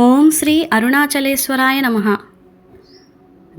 ఓం శ్రీ అరుణాచలేశ్వరాయ నమ.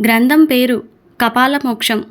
గ్రంథం పేరు కపాల మోక్షం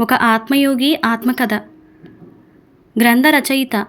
ఒక ఆత్మయోగి ఆత్మకథ. గ్రంథ రచయిత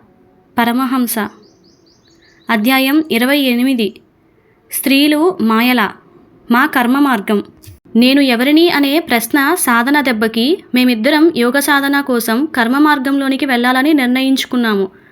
పరమహంస. అధ్యాయం ఇరవై ఎనిమిది. స్త్రీలు మాయల. మా కర్మ మార్గం. నేను ఎవరిని అనే ప్రశ్న సాధన దెబ్బకి మేమిద్దరం యోగ సాధన కోసం కర్మ మార్గంలోనికి వెళ్ళాలని నిర్ణయించుకున్నాము.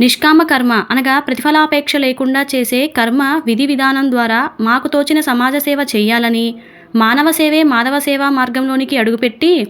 నిష్కామ కర్మ అనగా ప్రతిఫలాపేక్ష లేకుండా చేసే కర్మ విధి విధానం ద్వారా మాకు తోచిన సమాజ సేవ చేయాలని మానవ సేవే మాధవ సేవా మార్గంలోనికి అడుగుపెట్టి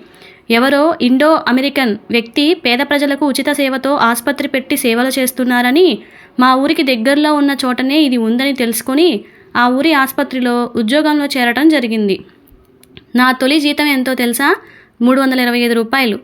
ఎవరో ఇండో అమెరికన్ వ్యక్తి పేద ప్రజలకు ఉచిత సేవతో ఆసుపత్రి పెట్టి సేవలు చేస్తున్నారని మా ఊరికి దగ్గరలో ఉన్న చోటనే ఇది ఉందని తెలుసుకొని ఆ ఊరి ఆసుపత్రిలో ఉద్యోగంలో చేరటం జరిగింది. నా తొలి జీతం ఎంతో తెలుసా? మూడు వందల ఇరవై ఐదు రూపాయలు.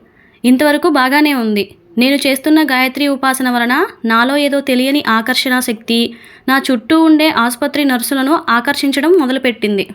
ఇంతవరకు బాగానే ఉంది. నేను చేస్తున్న గాయత్రి ఉపాసన వలన నాలో ఏదో తెలియని ఆకర్షణ శక్తి నా చుట్టూ ఉండే ఆసుపత్రి నర్సులను ఆకర్షించడం మొదలుపెట్టింది.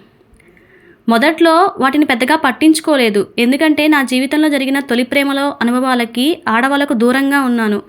మొదట్లో వాటిని పెద్దగా పట్టించుకోలేదు. ఎందుకంటే నా జీవితంలో జరిగిన తొలి ప్రేమలో అనుభవాలకి ఆడవాళ్ళకు దూరంగా ఉన్నాను.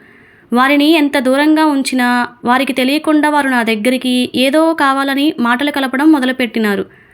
వారిని ఎంత దూరంగా ఉంచినా వారికి తెలియకుండా వారు నా దగ్గరికి ఏదో కావాలని మాటలు కలపడం మొదలుపెట్టినారు.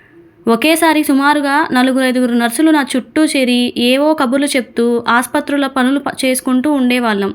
ఒకేసారి సుమారుగా నలుగురు ఐదుగురు నర్సులు నా చుట్టూ చేరి ఏవో కబుర్లు చెప్తూ ఆసుపత్రుల పనులు చేసుకుంటూ ఉండేవాళ్ళం.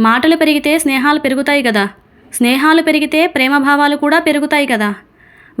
మాటలు పెరిగితే స్నేహాలు పెరుగుతాయి కదా. స్నేహాలు పెరిగితే ప్రేమభావాలు కూడా పెరుగుతాయి కదా.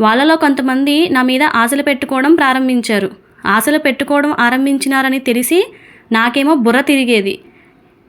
వాళ్ళలో కొంతమంది నా మీద ఆశలు పెట్టుకోవడం ప్రారంభించారు. ఆశలు పెట్టుకోవడం ఆరంభించినారని తెలిసి నాకేమో బుర్ర తిరిగేది.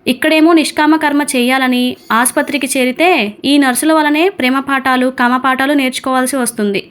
ఇక్కడేమో నిష్కామ కర్మ చేయాలని ఆసుపత్రికి చేరితే ఈ నర్సుల వలనే ప్రేమ పాఠాలు కామపాఠాలు నేర్చుకోవాల్సి వస్తుంది.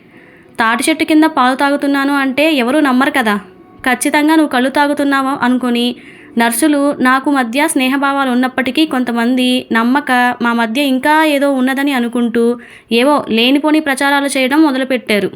తాటి చెట్టు కింద పాలు తాగుతున్నాను అంటే ఎవరూ నమ్మరు కదా. ఖచ్చితంగా నువ్వు కళ్ళు తాగుతున్నావు అనుకొని నర్సులు నాకు మధ్య స్నేహభావాలు ఉన్నప్పటికీ కొంతమంది నమ్మక మా మధ్య ఇంకా ఏదో ఉన్నదని అనుకుంటూ ఏవో లేనిపోని ప్రచారాలు చేయడం మొదలుపెట్టారు.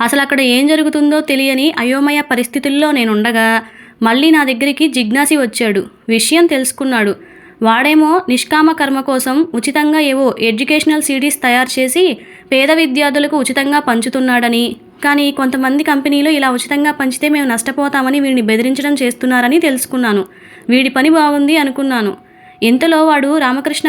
అసలు అక్కడ ఏం జరుగుతుందో తెలియని అయోమయ పరిస్థితుల్లో నేనుండగా మళ్ళీ నా దగ్గరికి జిజ్ఞాసి వచ్చాడు. విషయం తెలుసుకున్నాడు. వాడేమో నిష్కామ కర్మ కోసం ఉచితంగా ఏవో ఎడ్యుకేషనల్ సిడీస్ తయారు చేసి పేద విద్యార్థులకు ఉచితంగా పంచుతున్నాడని. కానీ కొంతమంది కంపెనీలు ఇలా ఉచితంగా పంచితే మేము నష్టపోతామని వీడిని బెదిరించడం చేస్తున్నారని తెలుసుకున్నాను. వీడి పని బాగుంది అనుకున్నాను. ఇంతలో వాడు రామకృష్ణ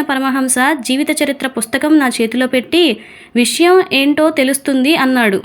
పరమహంస జీవిత చరిత్ర పుస్తకం నా చేతిలో పెట్టి విషయం ఏంటో తెలుస్తుంది అన్నాడు.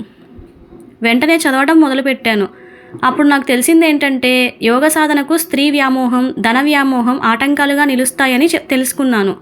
వెంటనే చదవడం మొదలుపెట్టాను. అప్పుడు నాకు తెలిసింది ఏంటంటే యోగ సాధనకు స్త్రీ వ్యామోహం ధన వ్యామోహం ఆటంకాలుగా నిలుస్తాయని తెలుసుకున్నాను.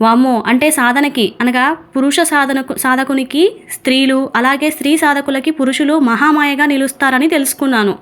వామ్మో అంటే సాధనకి అనగా పురుష సాధనకు సాధకునికి స్త్రీలు అలాగే స్త్రీ సాధకులకి పురుషులు మహామాయగా నిలుస్తారని తెలుసుకున్నాను.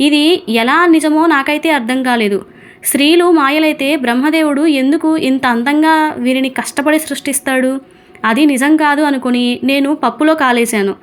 ఇది ఎలా నిజమో నాకైతే అర్థం కాలేదు. స్త్రీలు మాయలైతే బ్రహ్మదేవుడు ఎందుకు ఇంత అందంగా వీరిని కష్టపడి సృష్టిస్తాడు? అది నిజం కాదు అనుకుని నేను పప్పులో కాలేశాను.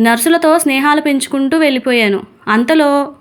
నర్సులతో స్నేహాలు పెంచుకుంటూ వెళ్ళిపోయాను. అంతలో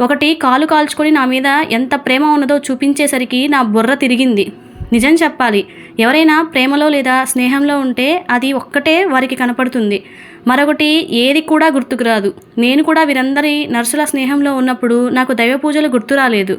ఒకటి కాలు కాల్చుకొని నా మీద ఎంత ప్రేమ ఉన్నదో చూపించేసరికి నా బుర్ర తిరిగింది. నిజం చెప్పాలి ఎవరైనా ప్రేమలో లేదా స్నేహంలో ఉంటే అది ఒక్కటే వారికి కనపడుతుంది. మరొకటి ఏది కూడా గుర్తుకు రాదు. నేను కూడా వీరందరి నర్సుల స్నేహంలో ఉన్నప్పుడు నాకు దైవ పూజలు గుర్తు రాలేదు.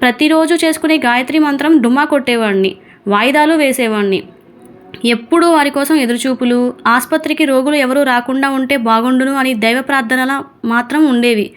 ప్రతిరోజు చేసుకునే గాయత్రి మంత్రం డుమ్మా కొట్టేవాడిని వాయిదాలు వేసేవాడిని ఎప్పుడూ వారి కోసం ఎదురుచూపులు. ఆసుపత్రికి రోగులు ఎవరూ రాకుండా ఉంటే బాగుండును అని దైవ ప్రార్థనల మాత్రం ఉండేవి.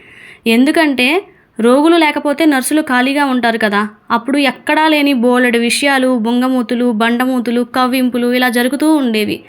ఎందుకంటే రోగులు లేకపోతే నర్సులు ఖాళీగా ఉంటారు కదా. అప్పుడు ఎక్కడా లేని బోలెడు విషయాలు బొంగమూతులు బండమూతులు కవ్వింపులు ఇలా జరుగుతూ ఉండేవి.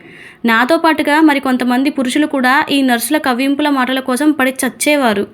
నాతో పాటుగా మరి కొంతమంది పురుషులు కూడా ఈ నర్సుల కవ్వింపుల మాటల కోసం పడి చచ్చేవారు.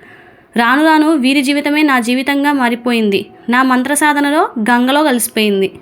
రాను రాను వీరి జీవితమే నా జీవితంగా మారిపోయింది. నా మంత్ర సాధనలో గంగలో కలిసిపోయింది.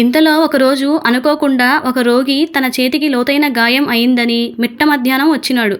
ఇంతలో ఒకరోజు అనుకోకుండా ఒక రోగి తన చేతికి లోతైన గాయం అయిందని మిట్ట మధ్యాహ్నం వచ్చినాడు.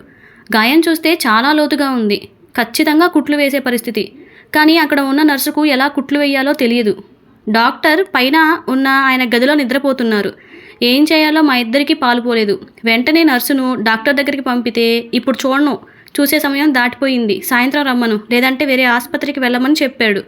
గాయం చూస్తే చాలా లోతుగా ఉంది. ఖచ్చితంగా కుట్లు వేసే పరిస్థితి. కానీ అక్కడ ఉన్న నర్సుకు ఎలా కుట్లు వేయాలో తెలియదు. డాక్టర్ పైన ఉన్న ఆయన గదిలో నిద్రపోతున్నారు. ఏం చేయాలో మా ఇద్దరికి పాలుపోలేదు వెంటనే నర్సును డాక్టర్ దగ్గరికి పంపితే ఇప్పుడు చూడను. చూసే సమయం దాటిపోయింది. సాయంత్రం రమ్మను. లేదంటే వేరే ఆసుపత్రికి వెళ్ళమని చెప్పాడు.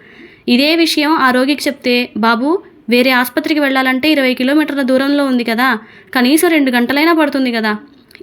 ఇదే విషయం ఆ రోగికి చెప్తే బాబు వేరే ఆసుపత్రికి వెళ్ళాలంటే ఇరవై కిలోమీటర్ల దూరంలో ఉంది కదా. కనీసం రెండు గంటలైనా పడుతుంది కదా.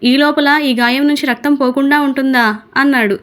ఈ లోపల ఈ గాయం నుంచి రక్తం పోకుండా ఉంటుందా? అన్నాడు.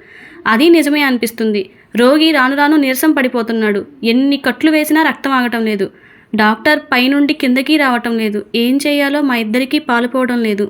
అది నిజమే అనిపిస్తుంది. రోగి రాను రాను నీరసం పడిపోతున్నాడు. ఎన్ని కట్లు వేసినా రక్తం ఆగటం లేదు. డాక్టర్ పైనుండి కిందకి రావటం లేదు. ఏం చేయాలో మా ఇద్దరికీ పాలుపోవడం లేదు.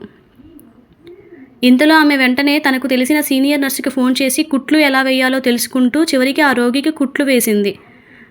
ఇంతలో ఆమె వెంటనే తనకు తెలిసిన సీనియర్ నర్సుకి ఫోన్ చేసి కుట్లు ఎలా వేయాలో తెలుసుకుంటూ చివరికి ఆ రోగికి కుట్లు వేసింది.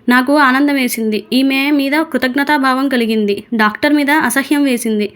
నాకు ఆనందం వేసింది. ఈమె మీద కృతజ్ఞతాభావం కలిగింది. డాక్టర్ మీద అసహ్యం వేసింది.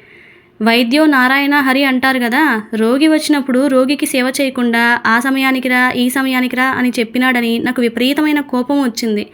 వైద్యో నారాయణ హరి అంటారు కదా రోగి వచ్చినప్పుడు రోగికి సేవ చేయకుండా ఆ సమయానికి రా ఈ సమయానికి రా అని చెప్పినాడని నాకు విపరీతమైన కోపం వచ్చింది.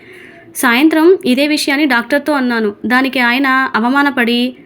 సాయంత్రం ఇదే విషయాన్ని డాక్టర్తో అన్నాను. దానికి ఆయన అవమానపడి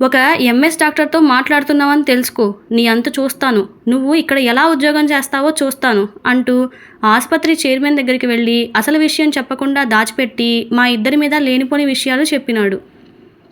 ఒక ఎంఎస్ డాక్టర్తో మాట్లాడుతున్నావని తెలుసుకో. నీ అంత చూస్తాను. నువ్వు ఇక్కడ ఎలా ఉద్యోగం చేస్తావో చూస్తాను అంటూ ఆసుపత్రి చైర్మన్ దగ్గరికి వెళ్ళి అసలు విషయం చెప్పకుండా దాచిపెట్టి మా ఇద్దరి మీద లేనిపోని విషయాలు చెప్పినాడు.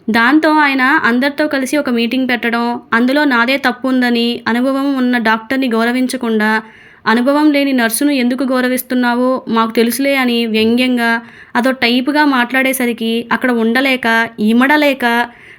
దాంతో ఆయన అందరితో కలిసి ఒక మీటింగ్ పెట్టడం అందులో నాదే తప్పు ఉందని అనుభవం ఉన్న డాక్టర్ని గౌరవించకుండా అనుభవం లేని నర్సును ఎందుకు గౌరవిస్తున్నావో మాకు తెలుసులే అని వ్యంగ్యంగా అదో టైపుగా మాట్లాడేసరికి అక్కడ ఉండలేక ఇమడలేక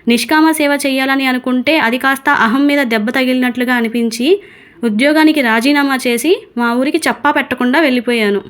నిష్కామ సేవ చేయాలని అనుకుంటే అది కాస్త అహం మీద దెబ్బ తగిలినట్లుగా అనిపించి ఉద్యోగానికి రాజీనామా చేసి మా ఊరికి చప్పా పెట్టకుండా వెళ్ళిపోయాను.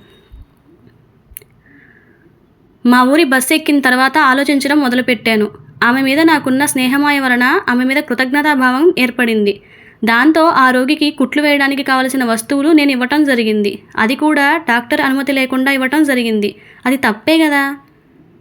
మా ఊరి బస్సు ఎక్కిన తర్వాత ఆలోచించడం మొదలుపెట్టాను. ఆమె మీద నాకున్న స్నేహమాయ వలన ఆమె మీద కృతజ్ఞతాభావం ఏర్పడింది. దాంతో ఆ రోగికి కుట్లు వేయడానికి కావలసిన వస్తువులు నేను ఇవ్వటం జరిగింది. అది కూడా డాక్టర్ అనుమతి లేకుండా ఇవ్వటం జరిగింది. అది తప్పే కదా?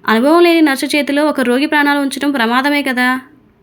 అనుభవం లేని నర్సు చేతిలో ఒక రోగి ప్రాణాలు ఉంచడం ప్రమాదమే కదా.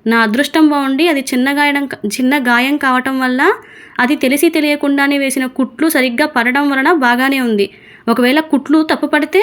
నా అదృష్టం బాగుండి అది చిన్న గాయడం చిన్న గాయం కావటం వల్ల అది తెలిసి తెలియకుండానే వేసిన కుట్లు సరిగ్గా పడడం వలన బాగానే ఉంది. ఒకవేళ కుట్లు తప్పు పడితే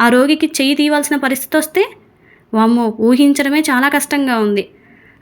ఆ రోగికి చెయ్యి తీయవలసిన పరిస్థితి వస్తే వామ్మో ఊహించడమే చాలా కష్టంగా ఉంది.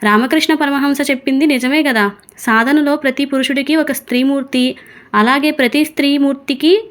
రామకృష్ణ పరమహంస చెప్పింది నిజమే కదా. సాధనలో ప్రతి పురుషుడికి ఒక స్త్రీమూర్తి అలాగే ప్రతి స్త్రీమూర్తికి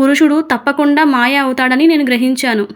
పురుషుడు తప్పకుండా మాయ అవుతాడని నేను గ్రహించాను.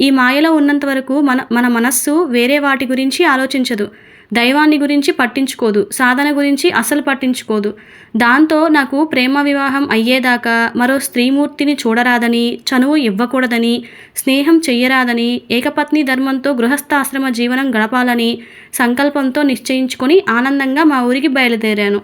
ఈ మాయలో ఉన్నంత వరకు మన మన మనస్సు వేరే వాటి గురించి ఆలోచించదు. దైవాన్ని గురించి పట్టించుకోదు. సాధన గురించి అసలు పట్టించుకోదు. దాంతో నాకు ప్రేమ వివాహం అయ్యేదాకా మరో స్త్రీమూర్తిని చూడరాదని చనువు ఇవ్వకూడదని స్నేహం చెయ్యరాదని ఏకపత్ని ధర్మంతో గృహస్థాశ్రమ జీవనం గడపాలని సంకల్పంతో నిశ్చయించుకొని ఆనందంగా మా ఊరికి బయలుదేరాను.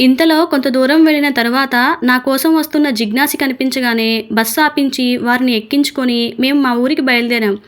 ఇంతలో కొంత దూరం వెళ్ళిన తర్వాత నా కోసం వస్తున్న జిజ్ఞాసి కనిపించగానే బస్సు ఆపించి వారిని ఎక్కించుకొని మేము మా ఊరికి బయలుదేరాం.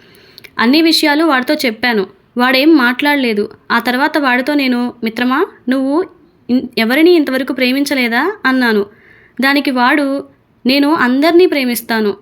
అన్ని విషయాలు వాడితో చెప్పాను. వాడేం మాట్లాడలేదు. ఆ తర్వాత వాడితో నేను మిత్రమా నువ్వు ఎవరిని ఇంతవరకు ప్రేమించలేదా? అన్నాను. దానికి వాడు నేను అందరినీ ప్రేమిస్తాను.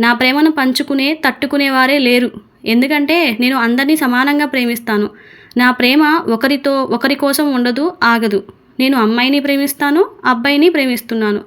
నా ప్రేమను పంచుకునే తట్టుకునేవారే లేరు. ఎందుకంటే నేను అందరినీ సమానంగా ప్రేమిస్తాను. నా ప్రేమ ఒకరితో ఒకరి కోసం ఉండదు ఆగదు. నేను అమ్మాయిని ప్రేమిస్తాను అబ్బాయిని ప్రేమిస్తున్నాను.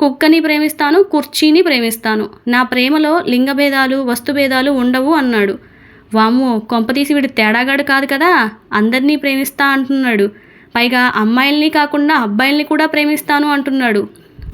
కుక్కని ప్రేమిస్తాను కుర్చీని ప్రేమిస్తాను. నా ప్రేమలో లింగభేదాలు వస్తుభేదాలు ఉండవు అన్నాడు. వాము కొంపతీసి వీడు తేడాగాడు కాదు కదా అందరినీ ప్రేమిస్తా అంటున్నాడు. పైగా అమ్మాయిల్ని కాకుండా అబ్బాయిల్ని కూడా ప్రేమిస్తాను అంటున్నాడు.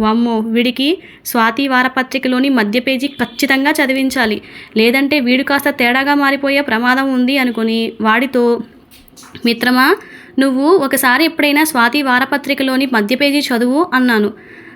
వామ్మో వీడికి స్వాతి వారపత్రికలోని మధ్య పేజీ ఖచ్చితంగా చదివించాలి. లేదంటే వీడు కాస్త తేడాగా మారిపోయే ప్రమాదం ఉంది అనుకుని వాడితో మిత్రమా నువ్వు ఒకసారి ఎప్పుడైనా స్వాతి వారపత్రికలోని మధ్య పేజీ చదువు అన్నాను.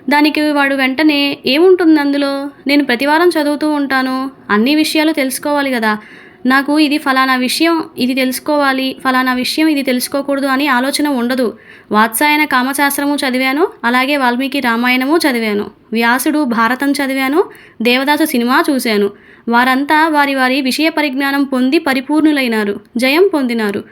దానికి వాడు వెంటనే ఏముంటుంది అందులో? నేను ప్రతివారం చదువుతూ ఉంటాను. అన్ని విషయాలు తెలుసుకోవాలి కదా. నాకు ఇది ఫలానా విషయం ఇది తెలుసుకోవాలి. ఫలానా విషయం ఇది తెలుసుకోకూడదు అని ఆలోచన ఉండదు. వాత్సాయన కామశాస్త్రము చదివాను అలాగే వాల్మీకి రామాయణము చదివాను. వ్యాసుడు భారతం చదివాను దేవదాసు సినిమా చూశాను. వారంతా వారి వారి విషయ పరిజ్ఞానం పొంది పరిపూర్ణులైనారు. జయం పొందినారు.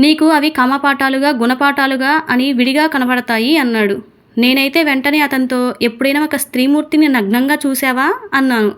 నీకు అవి కమపాఠాలుగా గుణపాఠాలుగా అని విడిగా కనబడతాయి అన్నాడు. నేనైతే వెంటనే అతనితో ఎప్పుడైనా ఒక స్త్రీమూర్తిని నగ్నంగా చూసావా అన్నాను.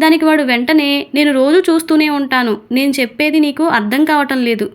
దానికి వాడు వెంటనే నేను రోజు చూస్తూనే ఉంటాను. నేను చెప్పేది నీకు అర్థం కావటం లేదు.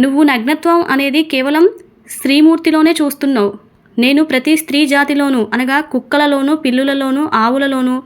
నువ్వు నగ్నత్వం అనేది కేవలం స్త్రీమూర్తిలోనే చూస్తున్నావు. నేను ప్రతి స్త్రీ జాతిలోనూ అనగా కుక్కలలోనూ పిల్లులలోనూ ఆవులలోనూ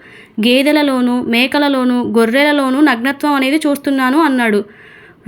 గేదెలలోనూ మేకలలోనూ గొర్రెలలోనూ నగ్నత్వం అనేది చూస్తున్నాను అన్నాడు.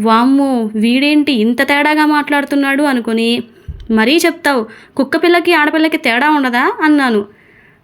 వామ్మో వీడేంటి ఇంత తేడాగా మాట్లాడుతున్నాడు అనుకుని మరీ చెప్తావు కుక్కపిల్లకి ఆడపిల్లకి తేడా ఉండదా? అన్నాను.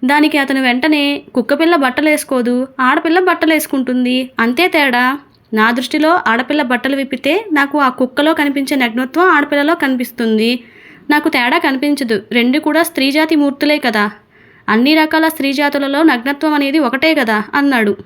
దానికి అతను వెంటనే కుక్కపిల్ల బట్టలు వేసుకోదు ఆడపిల్ల బట్టలు వేసుకుంటుంది అంతే తేడా? నా దృష్టిలో ఆడపిల్ల బట్టలు విప్పితే నాకు ఆ కుక్కలో కనిపించే నగ్నత్వం ఆడపిల్లలో కనిపిస్తుంది. నాకు తేడా కనిపించదు రెండు కూడా స్త్రీజాతి మూర్తులే కదా. అన్ని రకాల స్త్రీజాతులలో నగ్నత్వం అనేది ఒకటే కదా అన్నాడు.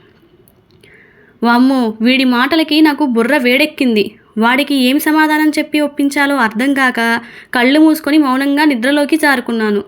వామ్మో వీడి మాటలకి నాకు బుర్ర వేడెక్కింది. వాడికి ఏం సమాధానం చెప్పి ఒప్పించాలో అర్థం కాక కళ్ళు మూసుకొని మౌనంగా నిద్రలోకి జారుకున్నాను.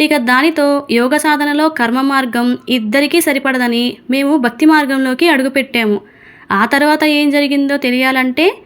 ఇక దానితో యోగ సాధనలో కర్మ మార్గం ఇద్దరికీ సరిపడదని మేము భక్తి మార్గంలోకి అడుగుపెట్టాము. ఆ తర్వాత ఏం జరిగిందో తెలియాలంటే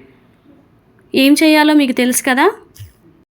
ఏం చేయాలో మీకు తెలుసు కదా?